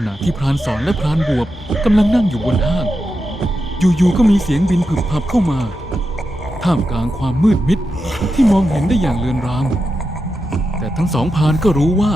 ขณะที่พรานสอนและพรานบวบกำลังนั่งอยู่บนห้าง อยู่ๆก็มีเสียงบินผึบพับเข้ามา ท่ามกลางความมืดมิดที่มองเห็นได้อย่างเลือนราง แต่ทั้งสองพรานก็รู้ว่า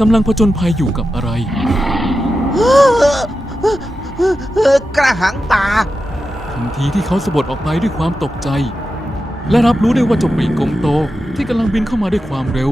กำลังผจญภัยอยู่กับอะไรเออกระหังป่าทันทีที่เขาสะบัดออกไปด้วยความตกใจ และรับรู้ได้ว่าเจ้าปลีกกลมโตที่กำลังบินเข้ามาด้วยความเร็ว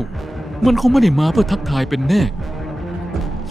มันคงไม่ได้มาเพื่อทักทายเป็นแน่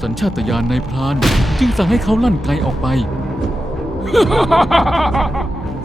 สัญชาตญาณในายพราน จึงสั่งให้เขาลั่นไกลออกไป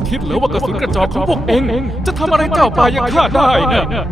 คิดเหรือว่ากระสุนกระจอกของพวกเอง จะทำอะไรเจ้าป่าอย่างข้าได้นะ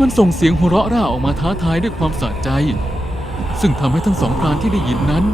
มันส่งเสียงหัวเราะร่าออกมาท้าทายด้วยความสะใจ ซึ่งทำให้ทั้งสองพรานที่ได้ยินนั้น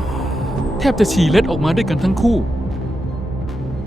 แทบจะฉี่เล็ดออกมาด้วยกันทั้งคู่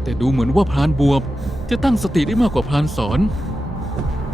แต่ดูเหมือนว่าพรานบวบจะตั้งสติได้มากกว่าพรานสอน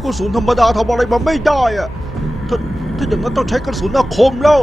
กระสุนธรรมดาทำอะไรมันไม่ได้อะถ้า ถ้าอย่างนั้นต้องใช้กระสุนอาคมแล้ว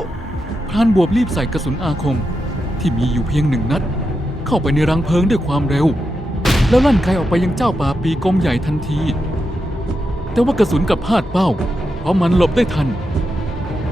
พรานบวบรีบใส่กระสุนอาคม ที่มีอยู่เพียงหนึ่งนัด เข้าไปในรังเพลิงด้วยความเร็ว แล้วลั่นไกออกไปยังเจ้าป่าปีกลมใหญ่ทันที แต่ว่ากระสุนกับพลาดเป้า เพราะมันหลบได้ทัน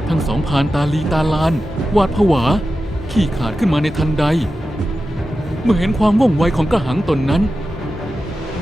ทั้งสองพรานตาลีตาลานหวาดผวา ขี้ขาดขึ้นมาในทันใด เมื่อเห็นความว่องไวของกระหังตนนั้น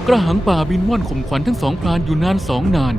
กระหังป่าบินว่อนข่มขวัญทั้งสองพรานอยู่นานสองนาน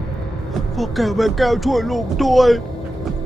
พวกแก้วแม่แก้วช่วยลูกด้วย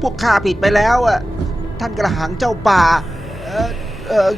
พวกข้าผิดไปแล้วอะ ท่านกระหังเจ้าป่า เออเออ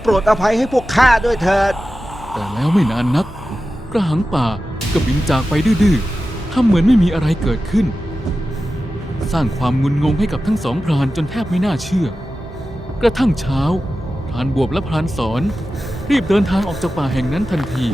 โปรดอภัยให้พวกข้าด้วยเถิด แต่แล้วไม่นานนัก กระหังป่าก็บินจากไปดื้อๆทำเหมือนไม่มีอะไรเกิดขึ้น สร้างความงุนงงให้กับทั้งสองพรานจนแทบไม่น่าเชื่อ กระทั่งเช้า พรานบวบและพรานสอน รีบเดินทางออกจากป่าแห่งนั้นทันที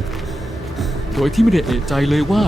โดยที่ไม่ได้เอะใจเลยว่า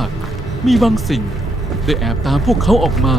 มีบางสิ่ง ได้แอบตามพวกเขาออกมา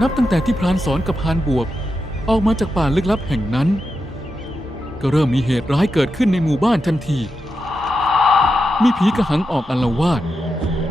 นับตั้งแต่ที่พรานสอนกับพรานบวบ ออกมาจากป่าลึกลับแห่งนั้น ก็เริ่มมีเหตุร้ายเกิดขึ้นในหมู่บ้านทันที มีผีกระหังออกอาละวาด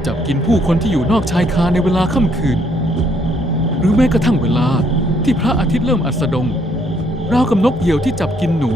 จับกินผู้คนที่อยู่นอกชายคาในเวลาค่ำคืน หรือแม้กระทั่งเวลาที่พระอาทิตย์เริ่มอัสดงราวกับนกเหยี่ยวที่จับกินหนู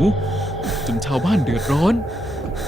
จนชาวบ้านเดือดร้อน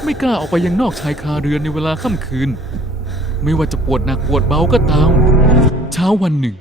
ไม่กล้าออกไปยังนอกชายคาเรือนในเวลาค่ำคืน ไม่ว่าจะปวดหนักปวดเบาก็ตาม เช้าวันหนึ่ง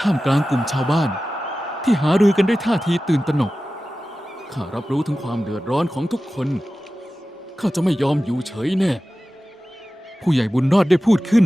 ท่ามกลางกลุ่มชาวบ้าน ที่หารือกันด้วยท่าทีตื่นตระหนก ข้ารับรู้ถึงความเดือดร้อนของทุกคน ข้าจะไม่ยอมอยู่เฉยแน่ ผู้ใหญ่บุญรอดได้พูดขึ้น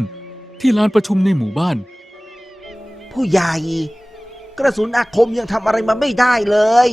ที่ลานประชุมในหมู่บ้าน ผู้ใหญ่ กระสุนอาคมยังทำอะไรมาไม่ได้เลย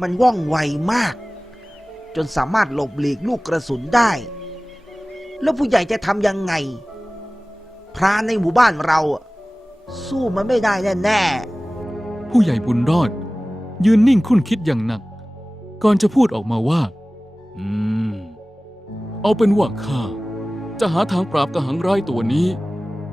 มันว่องไวมาก จนสามารถหลบหลีกลูกกระสุนได้ แล้วผู้ใหญ่จะทำยังไง พรานในหมู่บ้านเรา สู้มันไม่ได้แน่ผู้ใหญ่บุญรอด ยืนนิ่งครุ่นคิดอย่างหนัก ก่อนจะพูดออกมาว่า อืม เอาเป็นว่าข้าจะหาทางปราบกระหังร้ายตัวนี้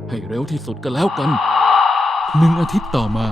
ให้เร็วที่สุดก็แล้วกัน หนึ่งอาทิตย์ต่อมา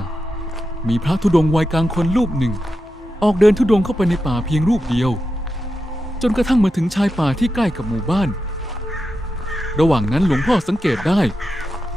มีพระธุดงค์วัยกลางคนรูปหนึ่ง ออกเดินธุดงค์เข้าไปในป่าเพียงรูปเดียว จนกระทั่งมาถึงชายป่าที่ใกล้กับหมู่บ้าน ระหว่างนั้นหลวงพ่อสังเกตได้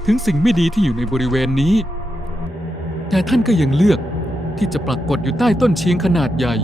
ถึงสิ่งไม่ดีที่อยู่ในบริเวณนี้ แต่ท่านก็ยังเลือกที่จะปรากฏอยู่ใต้ต้นเชียงขนาดใหญ่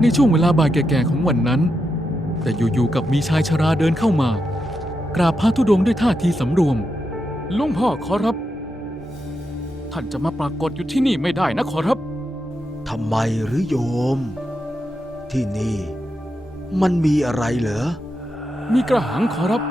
ในช่วงเวลาบ่ายแก่ๆของวันนั้น แต่อยู่ๆกับมีชายชราเดินเข้ามา กราบพระธุดงค์ด้วยท่าทีสำรวมลุงพ่อขอรับ ท่านจะมาปรากฏอยู่ที่นี่ไม่ได้นะขอรับๆทำไมหรือโยม ที่นี่ มันมีอะไรเหรอ มีกระหังขอรับ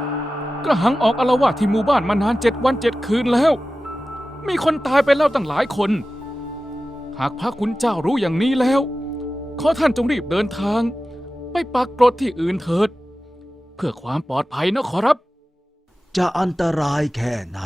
กระหังออกอาละวาดที่หมู่บ้านมานานเจ็ดวันเจ็ดคืนแล้ว มีคนตายไปแล้วตั้งหลายคน หากพระคุณเจ้ารู้อย่างนี้แล้ว ขอท่านจงรีบเดินทาง ไปปรากฏที่อื่นเถิด เพื่อความปลอดภัยนะขอรับ จะอันตรายแค่ไหน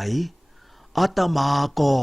อาตมาก็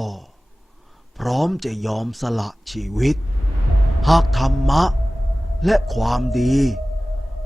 พร้อมจะยอมสละชีวิต หากธรรมะและความดี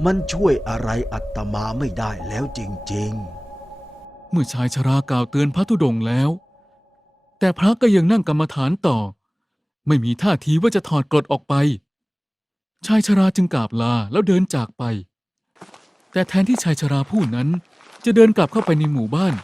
มันช่วยอะไรอาตมาไม่ได้แล้วจริง เมื่อชายชรากล่าวเตือนพระธุดงค์แล้ว แต่พระก็ยังนั่งกรรมฐานต่อ ไม่มีท่าทีว่าจะถอดกรดออกไป ชายชราจึงกราบลาแล้วเดินจากไป แต่แทนที่ชายชราผู้นั้นจะเดินกลับเข้าไปในหมู่บ้าน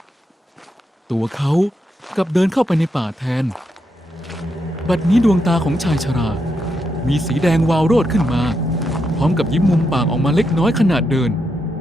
ตัวเขากลับเดินเข้าไปในป่าแทน บัดนี้ดวงตาของชายชรา มีสีแดงวาวโรดขึ้นมา พร้อมกับยิ้มมุมปากออกมาเล็กน้อยขนาดเดิน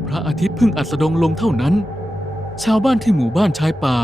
พระอาทิตย์เพิ่งอัสดงลงเท่านั้น ชาวบ้านที่หมู่บ้านชายป่า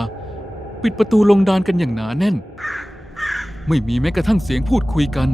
ปิดประตูลงดานกันอย่างหนาแน่น ไม่มีแม้กระทั่งเสียงพูดคุยกัน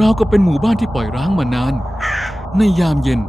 ราวกับเป็นหมู่บ้านที่ปล่อยร้างมานาน ในยามเย็น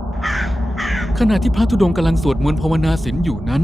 ขณะที่พระธุดงค์กำลังสวดมนต์ภาวนาศีลอยู่นั้น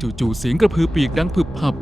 จู่ๆเสียงกระพือปีกดังผึบพับ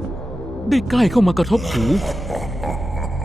ได้ใกล้เข้ามากระทบหู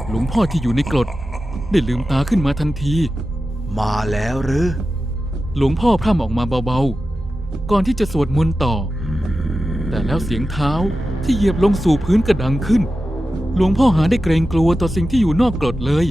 หลวงพ่อที่อยู่ในกรดได้ลืมตาขึ้นมาทันที มาแล้วหรือ หลวงพ่อพร่ำออกมาเบาๆ ก่อนที่จะสวดมนต์ต่อ แต่แล้วเสียงเท้าที่เหยียบลงสู่พื้นกระดังขึ้น หลวงพ่อหาได้เกรงกลัวต่อสิ่งที่อยู่นอกกรดเลย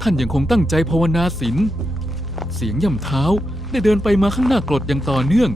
ท่านยังคงตั้งใจภาวนาศีลเสียงย่ำเท้าได้เดินไปมาข้างหน้ากรดอย่างต่อเนื่อง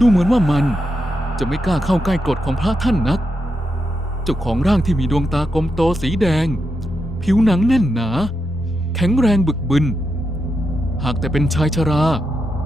ดูเหมือนว่ามันจะไม่กล้าเข้าใกล้กรดของพระท่านนัก เจ้าของร่างที่มีดวงตากลมโตสีแดง ผิวหนังแน่นหนา แข็งแรงบึกบึน หากแต่เป็นชายชรา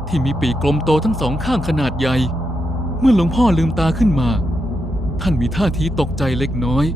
ที่มีปีกกลมโตทั้งสองข้างขนาดใหญ่ เมื่อหลวงพ่อลืมตาขึ้นมา ท่านมีท่าทีตกใจเล็กน้อย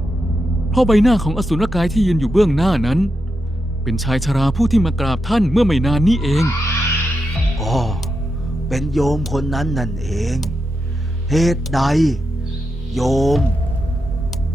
เพราะใบหน้าของอสุรกายที่ยืนอยู่เบื้องหน้านั้น เป็นชายชราผู้ที่มากราบท่านเมื่อไม่นานนี้เองอ๋อเป็นโยมคนนั้นนั่นเองเหตุใด โยม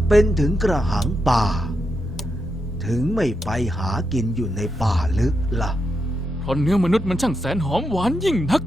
เป็นถึงกระหังป่า ถึงไม่ไปหากินอยู่ในป่าลึกล่ะ ราะเนื้อมนุษย์มันช่างแสนหอมหวานยิ่งนัก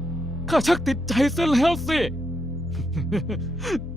ข้าชักติดใจซะแล้วสิ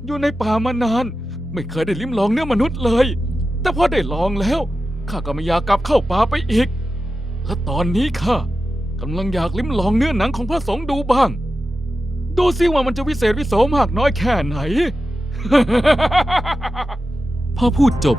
อยู่ในป่ามานาน ไม่เคยได้ลิ้มลองเนื้อมนุษย์เลย แต่พอได้ลองแล้ว ข้าก็ไม่อยากกลับเข้าป่าไปอีก และตอนนี้ข้ากำลังอยากลิ้มลองเนื้อหนังของพระสงฆ์ดูบ้าง ดูซิว่ามันจะวิเศษวิโสมากน้อยแค่ไหน พอพูดจบ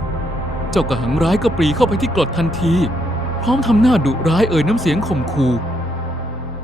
เจ้ากระหังร้ายก็ปรีเข้าไปที่กรดทันที พร้อมทำหน้าดุร้ายเอ่ยน้ำเสียงข่มขู่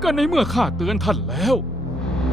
ก็ในเมื่อข้าเตือนท่านแล้ว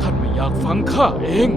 ท่านไม่อยากฟังข้าเอง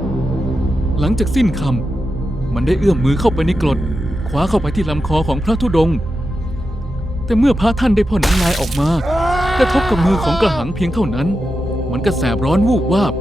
หลังจากสิ้นคำมันได้เอื้อมมือเข้าไปในกรดคว้าเข้าไปที่ลำคอของพระธุดงค์แต่เมื่อพระท่านได้พ่นน้ำลายออกมากระทบกับมือของกระหังเพียงเท่านั้น มันก็แสบร้อนวูบวาบ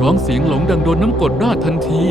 ร้องเสียงหลงดังโดนน้ำกรดราดทันที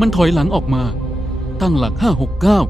มันถอยหลังออกมา ตั้งหลักห้าหกเก้า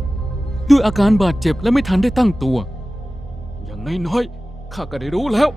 ด้วยอาการบาดเจ็บและไม่ทันได้ตั้งตัว อย่างน้อยๆข้าก็ได้รู้แล้ว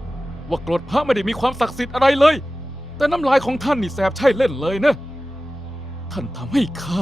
ว่ากรดพระไม่ได้มีความศักดิ์สิทธิ์อะไรเลย แต่น้ำลายของท่านนี่แสบใช่เล่นเลยนะ ท่านทำให้ข้า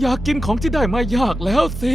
อยากกินของที่ได้มายากแล้วสิ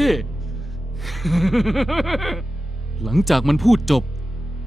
หลังจากมันพูดจบ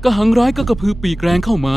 กระหังร้ายก็กระพือปีกแรงเข้ามา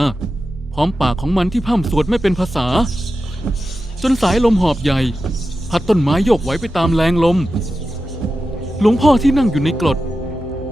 พร้อมปากของมันที่พร่ำสวดไม่เป็นภาษา จนสายลมหอบใหญ่ พัดต้นไม้โยกไหวไปตามแรงลม หลวงพ่อที่นั่งอยู่ในกรด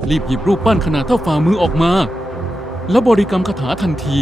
รีบหยิบรูปปั้นขนาดเท่าฝ่ามือออกมา แล้วบริกรรมคาถาทันที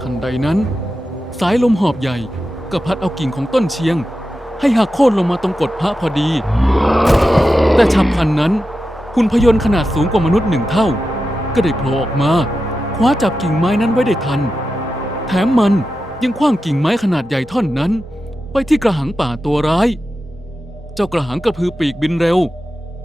ทันใดนั้น สายลมหอบใหญ่ก็พัดเอากิ่งของต้นเชียง ให้หักโค่นลงมาตรงกดพระพอดี แต่ฉับพลันนั้นหุ่นพยนต์ขนาดสูงกว่ามนุษย์หนึ่งเท่า ก็ได้โผล่ออกมาคว้าจับกิ่งไม้นั้นไว้ได้ทัน แถมมันยังคว้างกิ่งไม้ขนาดใหญ่ท่อนนั้น ไปที่กระหังป่าตัวร้าย เจ้ากระหังกระพือปีกบินเร็ว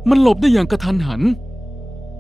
มันหลบได้อย่างกระทันหัน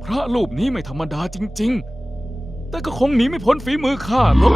พระรูปนี้ไม่ธรรมดาจริง ๆ แต่ก็คงหนีไม่พ้นฝีมือข้าหรอก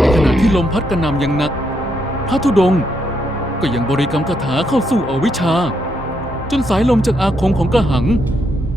ในขณะที่ลมพัดกระหน่ำอย่างหนัก พระธุดงค์ก็ยังบริกรรมคาถาเข้าสู่อวิชชา จนสายลมจากอาคมของกระหัง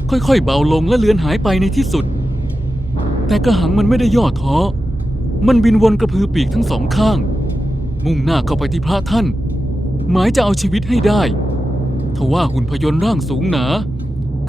ค่อยๆ เบาลงและเลือนหายไปในที่สุด แต่กระหังมันไม่ได้ย่อท้อ มันบินวนกระพือปีกทั้งสองข้าง มุ่งหน้าเข้าไปที่พระท่าน หมายจะเอาชีวิตให้ได้ ทว่าหุ่นพยนต์ร่างสูงหนา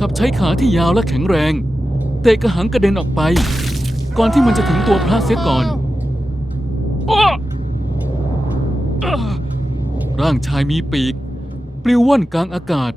กับใช้ขาที่ยาวและแข็งแรง เตะกระหังกระเด็นออกไป ก่อนที่มันจะถึงตัวพระเสียก่อนร่างชายมีปีก ปลิวว่อนกลางอากาศ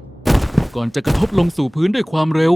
ก่อนจะกระทบลงสู่พื้นด้วยความเร็ว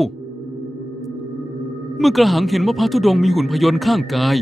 เมื่อกระหังเห็นว่าพระธุดงค์มีหุ่นพยนต์ข้างกาย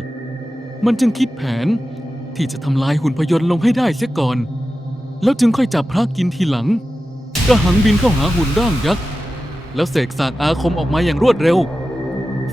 มันจึงคิดแผน ที่จะทำลายหุ่นพยนต์ลงให้ได้เสียก่อน แล้วจึงค่อยจับพระกินทีหลัง กระหังบินเข้าหาหุ่นร่างยักษ์ แล้วเสกสากอาคมออกมาอย่างรวดเร็ว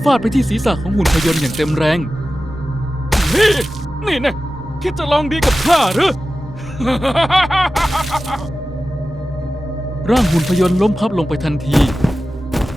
ฟาดไปที่ศีรษะของหุ่นพยนต์อย่างเต็มแรง นี่นี่นะคิดจะลองดีกับข้าหรือ ร่างหุ่นพยนต์ล้มพับลงไปทันที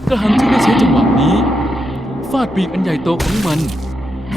กระหังจึงได้ใช้จังหวะนี้ ฟาดปีกอันใหญ่โตของมัน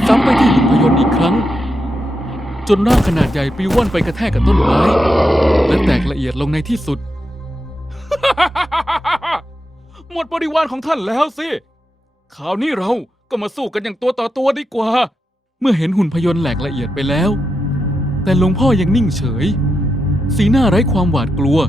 ซ้ำไปที่หุ่นพยนต์อีกครั้ง จนร่างขนาดใหญ่ปลิวว่อนไปกระแทกกับต้นไม้ และแตกละเอียดลงในที่สุด หมดบริวารของท่านแล้วสิคราวนี้เราก็มาสู้กันอย่างตัวต่อตัวดีกว่า เมื่อเห็นหุ่นพยนต์แหลกละเอียดไปแล้ว แต่หลวงพ่อยังนิ่งเฉย สีหน้าไร้ความหวาดกลัว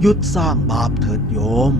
หยุดสร้างบาปเถิดโยม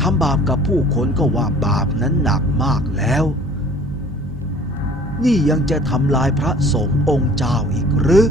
ทำบาปกับผู้คนก็ว่าบาปนั้นหนักมากแล้ว นี่ยังจะทำลายพระสงฆ์องค์เจ้าอีกหรือ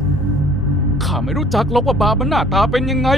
ข้าไม่รู้จักหรอกว่าบาปมันหน้าตาเป็นยังไง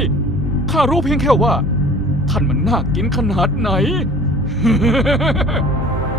ข้ารู้เพียงแค่ว่า ท่านมันน่ากินขนาดไหน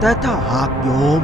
แต่ถ้าหากโยม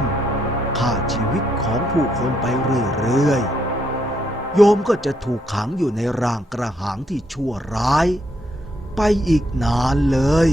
ฆ่าชีวิตของผู้คนไปเรื่อยๆ โยมก็จะถูกขังอยู่ในร่างกระหังที่ชั่วร้าย ไปอีกนานเลย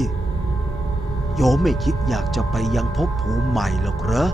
โยมไม่คิดอยากจะไปยังภพภูมิใหม่หรอกเหรอ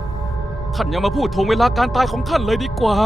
ท่านอย่ามาพูดทวงเวลาการตายของท่านเลยดีกว่า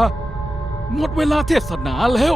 หมดเวลาเทศนาแล้ว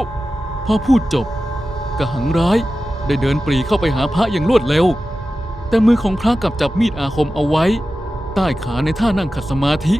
พอพูดจบ กระหังร้ายได้เดินปรีเข้าไปหาพระอย่างรวดเร็ว แต่มือของพระกลับจับมีดอาคมเอาไว้ ใต้ขาในท่านั่งขัดสมาธิ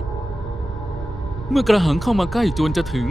เมื่อกระหังเข้ามาใกล้จวนจะถึง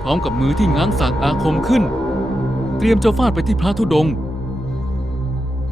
พร้อมกับมือที่ง้างสากอาคมขึ้น เตรียมจะฟาดไปที่พระธุดง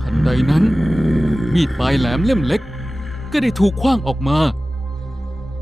ทันใดนั้น มีดปลายแหลมเล่มเล็ก ก็ได้ถูกคว้างออกมา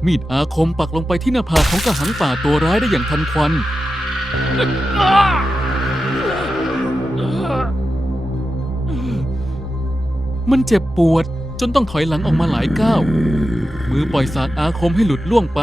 มีดอาคมปักลงไปที่หน้าผากของกระหังป่าตัวร้ายได้อย่างทันควัน มันเจ็บปวดจนต้องถอยหลังออกมาหลายก้าว มือปล่อยสากอาคมให้หลุดล่วงไป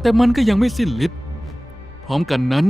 แต่มันก็ยังไม่สิ้นฤทธิ์พร้อมกันนั้น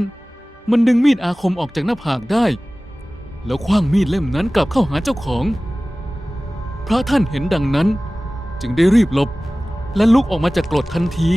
มันดึงมีดอาคมออกจากหน้าผากได้ แล้วคว้างมีดเล่มนั้นกลับเข้าหาเจ้าของ พระท่านเห็นดังนั้น จึงได้รีบหลบ และลุกออกมาจากกรดทันที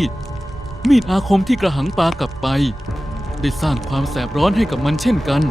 มีดอาคมที่กระหังปากลับไป ได้สร้างความแสบร้อนให้กับมันเช่นกัน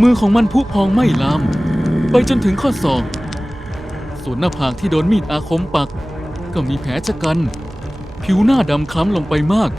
มือของมันพุพองไหม้ลาม ไปจนถึงข้อศอกส่วนหน้าผากที่โดนมีดอาคมปัก ก็มีแผลชะกัน ผิวหน้าดำคล้ำลงไปมาก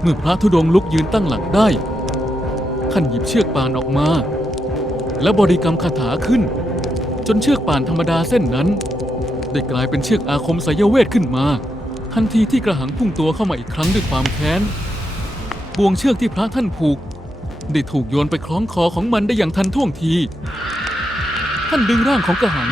เมื่อพระธุดงค์ลุกยืนตั้งหลักได้ท่านหยิบเชือกป่านออกมา และบริกรรมคาถาขึ้น จนเชือกป่านธรรมดาเส้นนั้น ได้กลายเป็นเชือกอาคมสายเวทขึ้นมา ทันทีที่กระหังพุ่งตัวเข้ามาอีกครั้งด้วยความแค้นบ่วงเชือกที่พระท่านผูก ได้ถูกโยนไปคล้องคอของมันได้อย่างทันท่วงที ท่านดึงร่างของกระหัง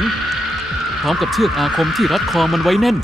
พร้อมกับเชือกอาคมที่รัดคอมันไว้แน่น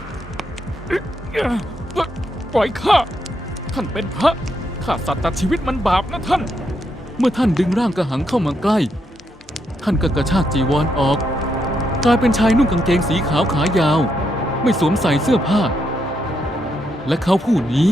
ปล่อยข้า ท่านเป็นพระ ข้าสัตว์ตัดชีวิตมันบาปนะท่าน เมื่อท่านดึงร่างกระหังเข้ามาใกล้ ท่านก็กระชากจีวรออก กลายเป็นชายนุ่งกางเกงสีขาวขายาว ไม่สวมใส่เสื้อผ้า และเขาผู้นี้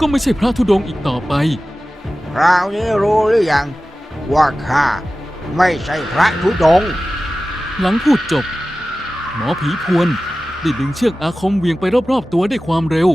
ก็ไม่ใช่พระธุดงค์อีกต่อไป คราวนี้รู้หรือยังว่าข้าไม่ใช่พระธุดงค์หลังพูดจบ หมอผีพวนได้ดึงเชือกอาคมเหวียงไปรอบๆตัวด้วยความเร็ว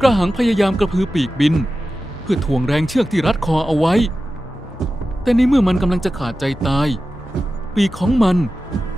กระหังพยายามกระพือปีกบิน เพื่อถ่วงแรงเชือกที่รัดคอเอาไว้ แต่ในเมื่อมันกำลังจะขาดใจตาย ปีกของมัน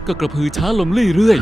ก็กระพือช้าลงเรื่อย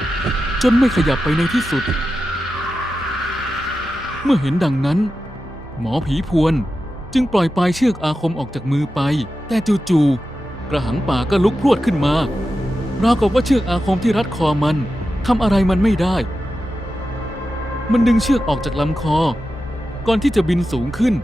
ๆ จนไม่ขยับไปในที่สุด เมื่อเห็นดังนั้น หมอผีพวนจึงปล่อยปลายเชือกอาคมออกจากมือไป แต่จู่ๆกระหังป่าก็ลุกพรวดขึ้นมาราวกับว่าเชือกอาคมที่รัดคอมันทำอะไรมันไม่ได้ มันดึงเชือกออกจากลำคอ ก่อนที่จะบินสูงขึ้น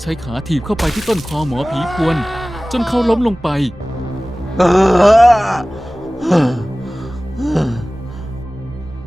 ใช้ขาถีบเข้าไปที่ต้นคอหมอผีพวน จนเขาล้มลงไป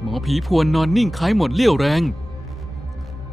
หมอผีพวนนอนนิ่งคล้ายหมดเลี้ยวแรง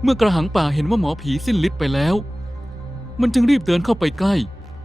เมื่อกระหังป่าเห็นว่าหมอผีสิ้นฤทธิ์ไปแล้ว มันจึงรีบเดินเข้าไปใกล้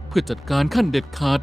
เพื่อจัดการขั้นเด็ดขาด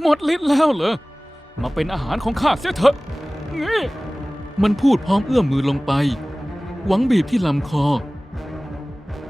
หมดฤทธิ์แล้วเหรอ มาเป็นอาหารของข้าเสียเถอะนี่มันพูดพร้อมเอื้อมมือลงไป หวังบีบที่ลำคอ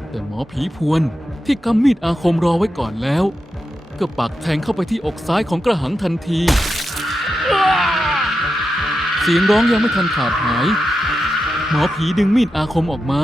แต่หมอผีพวนที่กำมีดอาคมรอไว้ก่อนแล้ว ก็ปักแทงเข้าไปที่อกซ้ายของกระหังทันที เสียงร้องยังไม่ทันขาดหาย หมอผีดึงมีดอาคมออกมา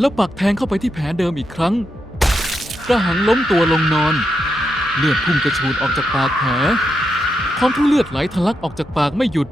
แล้วปักแทงเข้าไปที่แผลเดิมอีกครั้ง กระหังล้มตัวลงนอน เลือดพุ่งกระชูดออกจากปากแผลพร้อมทั้งเลือดไหลทะลักออกจากปากไม่หยุด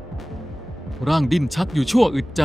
ร่างดิ้นชักอยู่ชั่วอึดใจ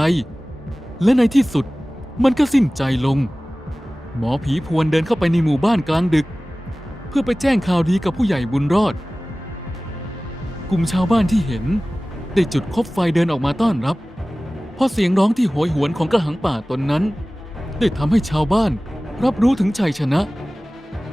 และในที่สุดมันก็สิ้นใจลง หมอผีพวนเดินเข้าไปในหมู่บ้านกลางดึก เพื่อไปแจ้งข่าวดีกับผู้ใหญ่บุญรอด กลุ่มชาวบ้านที่เห็น ได้จุดคบไฟเดินออกมาต้อนรับ เพราะเสียงร้องที่โหยหวนของกระหังป่าตนนั้น ได้ทำให้ชาวบ้านรับรู้ถึงชัยชนะ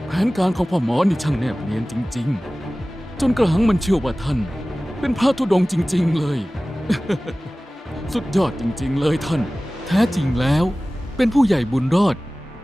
แผนการของพ่อหมอนี่ช่างแนบเนียนจริง ๆ จนกระหังมันเชื่อว่าท่าน เป็นพระธุดงค์จริง ๆ เลย สุดยอดจริง ๆ เลยท่าน แท้จริงแล้ว เป็นผู้ใหญ่บุญรอด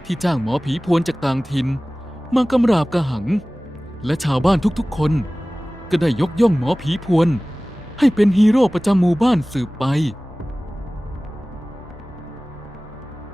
ที่จ้างหมอผีพวนจากต่างถิ่น มากำราบกระหัง และชาวบ้านทุกๆคน ก็ได้ยกย่องหมอผีพวน ให้เป็นฮีโร่ประจำหมู่บ้านสืบไป